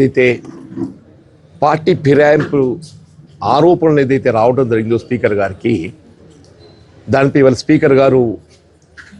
ఏదైతే పార్టీ ఫిరాయింపు ఆరోపణలు ఏదైతే రావడం జరిగిందో స్పీకర్ గారికి దానిపై వాళ్ళ స్పీకర్ గారు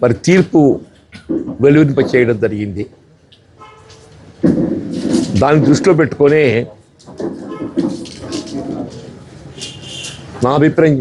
మరి తీర్పు వెలువరింప చేయడం జరిగింది. దాన్ని దృష్టిలో పెట్టుకొని నా అభిప్రాయం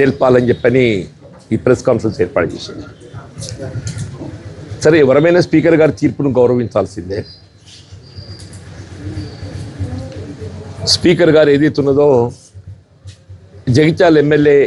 తెలపాలని చెప్పని ఈ ప్రెస్ కాన్ఫరెన్స్ ఏర్పాటు చేసింది. సరే ఎవరమైనా స్పీకర్ గారి తీర్పును గౌరవించాల్సిందే. స్పీకర్ గారు ఏదైతున్నదో జగిత్యాల ఎమ్మెల్యే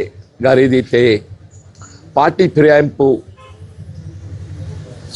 గారు ఏదైతే పార్టీ ఫిరాయింపు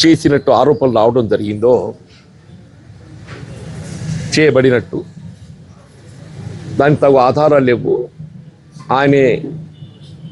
చేసినట్టు ఆరోపణలు రావడం జరిగిందో చేయబడినట్టు. దానికి తగు ఆధారాలు లేవు. ఆయన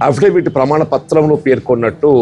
అఫిడవిట్ ప్రమాణ పత్రంలో పేర్కొన్నట్టు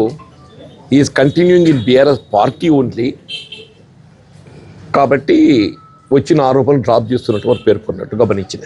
is continuing in BRS party only కాబట్టి వచ్చిన ఆరోపణలు డ్రాప్ చేస్తున్నట్టు వారు పేర్కొన్నట్టు గమనించిన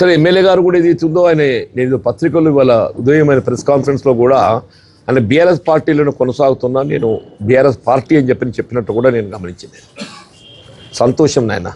సరే ఎమ్మెల్యే గారు కూడా ఏదైతుందో ఆయన నేను పత్రికలు ఇవాళ ఉదయమైన ప్రెస్ కాన్ఫరెన్స్లో కూడా ఆయన బీఆర్ఎస్ పార్టీలను కొనసాగుతున్నా నేను బీఆర్ఎస్ పార్టీ అని చెప్పి చెప్పినట్టు కూడా నేను గమనించింది సంతోషం నాయన.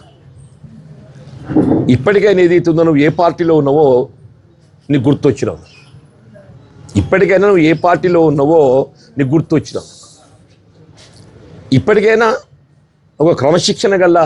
ఇప్పటికైనా ఏదైతుందో ఉందో నువ్వు ఏ పార్టీలో ఉన్నావో నీకు గుర్తొచ్చినావు. ఇప్పటికైనా నువ్వు ఏ పార్టీలో ఉన్నావో నీకు గుర్తొచ్చినావు. ఇప్పటికైనా ఒక క్రమశిక్షణ గల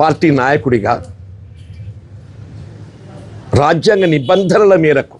పార్టీ నాయకుడిగా రాజ్యాంగ నిబంధనల మేరకు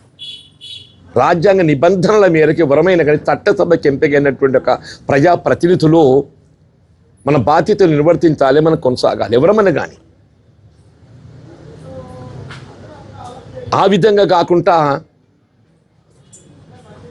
రాజ్యాంగ నిబంధనల మేరకు వరమైన కానీ చట్టసభకి ఎంపికైనటువంటి ఒక ప్రజాప్రతినిధులు మన బాధ్యతలు నిర్వర్తించాలి మనం కొనసాగాలి. ఎవరమైనా కానీ ఆ విధంగా కాకుండా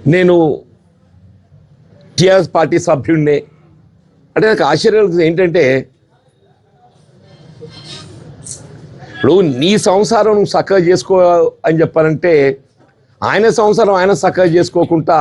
నేను టిఆర్ఎస్ పార్టీ సభ్యుడినే అంటే నాకు ఆశ్చర్యం ఏంటంటే ఇప్పుడు నీ సంసారం నువ్వు చక్కగా చేసుకో అని చెప్పానంటే ఆయన సంసారం ఆయన చక్కగా చేసుకోకుండా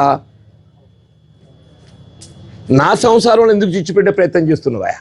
నా సంసారం ఎందుకు చిచ్చిపెట్టే ప్రయత్నం చేస్తున్నావా?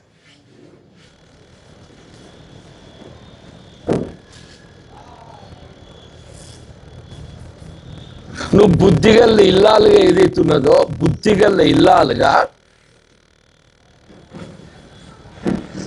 నువ్వు బుద్ధిగల్ల ఇల్లాలుగా ఏదైతున్నదో బుద్ధిగల్ల ఇల్లాలుగా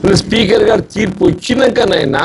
ఇప్పుడు స్పీకర్ గారు తీర్పు ఇచ్చినాకనైనా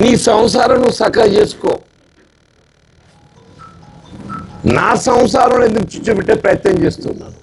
నీ సంసారం నువ్వు చక్కగా చేసుకో. నా సంసారం ఎందుకు చిచ్చుపెట్టే ప్రయత్నం చేస్తున్నాను?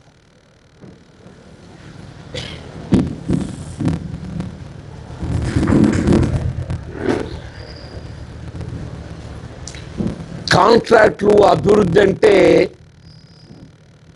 కాంట్రాక్ట్లు అభివృద్ధి అంటే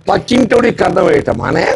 పక్కింటోడికి అర్థమయ్యటమానే?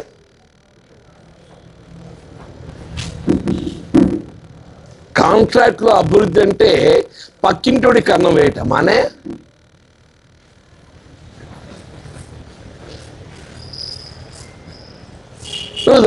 కాంట్రాక్ట్లో అభివృద్ధి అంటే పక్కింటోడి కన్నం వేయటం అనే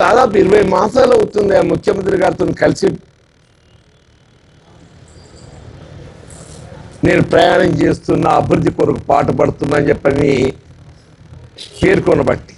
దాదాపు ఇరవై మాసాలు అవుతుంది ఆ ముఖ్యమంత్రి గారితో కలిసి. నేను ప్రయాణం చేస్తున్నా అభివృద్ధి కొరకు పాటు పడుతున్నా అని చెప్పని పేర్కొనబట్టి.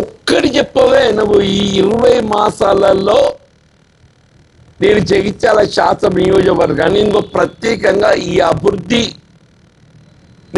ఒక్కడి చెప్పవే నువ్వు ఈ ఇరవై మాసాలలో నేను జగిత్యాల శాస్త్ర నియోజకవర్గాన్ని ఇంకో ప్రత్యేకంగా ఈ అభివృద్ధి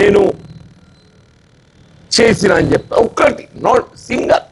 నేను చేసిన అని చెప్పి ఒక్కటి not single.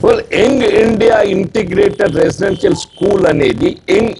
Full young India integrated residential school అనేది యంగ్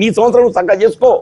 నీ సంవత్సరం చక్కగా చేసుకో.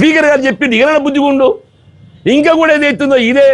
స్పీకర్ గారు చెప్పింది ఇగన బుద్ధి ఉండు ఇంకా కూడా ఏదైతుందో ఇదే.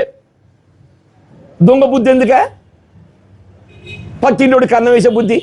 దొంగ బుద్ధి ఎందుకే? పక్కింటోడి కన్నం వేసే బుద్ధి.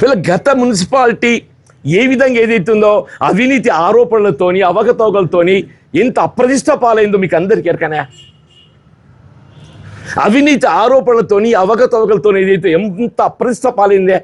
వీళ్ళ గత మున్సిపాలిటీ ఏ విధంగా ఏదైతుందో అవినీతి ఆరోపణలతోని అవకతవకలతోని ఎంత అప్రతిష్ట పాలైందో మీకు అందరికీ ఎరకనా? అవినీతి ఆరోపణలతోని అవకతవకలతో ఏదైతే ఎంత అప్రతిష్ట పాలైందే?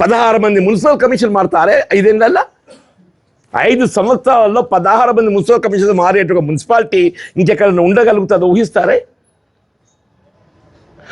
పదహారు మంది మున్సిపల్ కమిషన్ మారుతారే ఐదేళ్ళల్లో ఐదు సంవత్సరాల్లో పదహారు మంది మున్సిపల్ కమిషన్ మారేట మున్సిపాలిటీ ఇంకెక్కడ ఉండగలుగుతుందో? ఊహిస్తారే?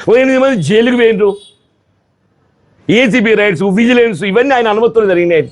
ఓ ఎనిమిది మంది జైలుకు వేయండు ఏసీబీ రైట్స్ విజిలెన్స్ ఇవన్నీ ఆయన అనుమతులు జరిగినాయి.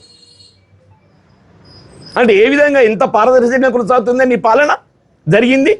అంటే ఏ విధంగా ఎంత పారదర్శకంగా కొనసాగుతుందని నీ పాలన? జరిగింది?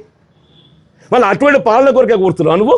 మళ్ళీ అటువంటి పాలన కొరకే కోరుతున్నావు నువ్వు?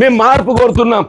మేము మార్పు కోరుతున్నాం.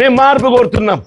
మేము మార్పు కోరుతున్నాం.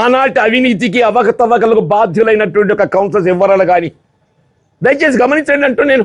ఆనాటి అవినీతికి అవకతవకలకు బాధ్యులైనటువంటి ఒక కౌన్సిల్స్ ఎవరాలు కానీ దయచేసి గమనించండి అంటూ నేను.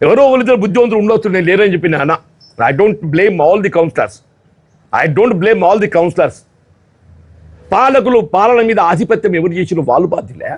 ఎవరో ఒకరిద్దరు బుద్ధివంతులు ఉండొచ్చు నేను లేరని చెప్పిన అన్న I don't blame all the councillors I don't blame all the councillors పాలకులు పాలన మీద ఆధిపత్యం ఎవరు చేసిన వాళ్ళు బాధ్యులే.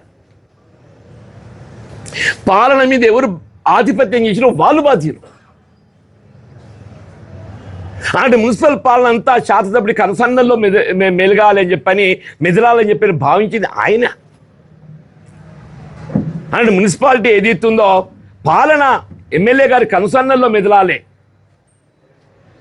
పాలన మీద ఎవరు ఆధిపత్యం చేసిన వాళ్ళు బాధ్యులు. అలాంటి మున్సిపల్ పాలన అంతా శాసనసభ్యుడికి అనుసంధానంలో మెద మెలగాలని చెప్పని మెదలాలని చెప్పని భావించింది ఆయన. అలాంటి మున్సిపాలిటీ ఏదైతుందో పాలన ఎమ్మెల్యే గారి కనుసన్నల్లో మెదలాలి.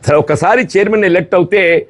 సరే ఒక్కసారి చైర్మన్ ఎలెక్ట్ అవుతే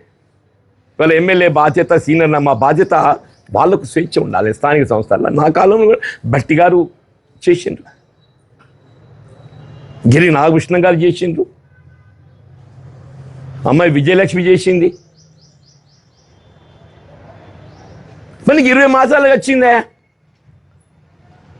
వాళ్ళ ఎమ్మెల్యే బాధ్యత సీనియర్ నా- మా బాధ్యత వాళ్ళకు స్వేచ్ఛ ఉండాలి. స్థానిక సంస్థల్లో నా కాలంలో కూడా భట్టి గారు చేసిండ్రు. గిరి నాగభూషణం గారు చేసిండ్రు. అమ్మాయి విజయలక్ష్మి చేసింది. మనకి ఇరవై మాసాలకు వచ్చిందే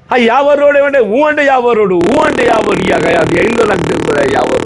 ఆ యావర్ రోడ్ ఏమంటే ఊ అంటే యావర్ రోడ్ ఊ అంటే యావర్ అది అయిందో నాకు తెలుసు యావర్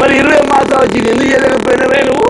మరి ఇరవై మాసాలు వచ్చింది ఎందుకు చేయలేకపోయినవే నువ్వు?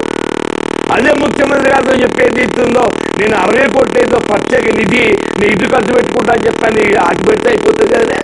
అదే ముఖ్యమంత్రి గారితో చెప్పేది ఇస్తుందో నేను అరవై కోట్లు ఏదో ప్రత్యేక నిధి నీ ఇటు ఖర్చు పెట్టుకుంటా అని చెప్పాను అటు పెడితే అయిపోతుంది కదా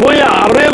పోయి అరవై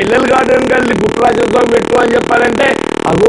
కోట్లుగా గార్డెన్ కలిసి గుట్టరాజ పెట్టు అని చెప్పారంటే అగు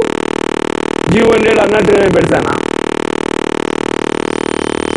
జీ రెడ్డి అన్నట్టు నేను పెడతానా?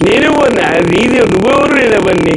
నేను ఇవ్వను నీది నువ్వెవరు నేను ఇవన్నీ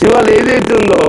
ఇవాళ ఏదైతే ఉందో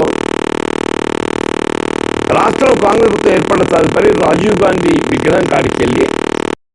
రాష్ట్రంలో కాంగ్రెస్ ప్రభుత్వం ఏర్పడిన తదుపరి రాజీవ్ గాంధీ విగ్రహం కాడికి వెళ్ళి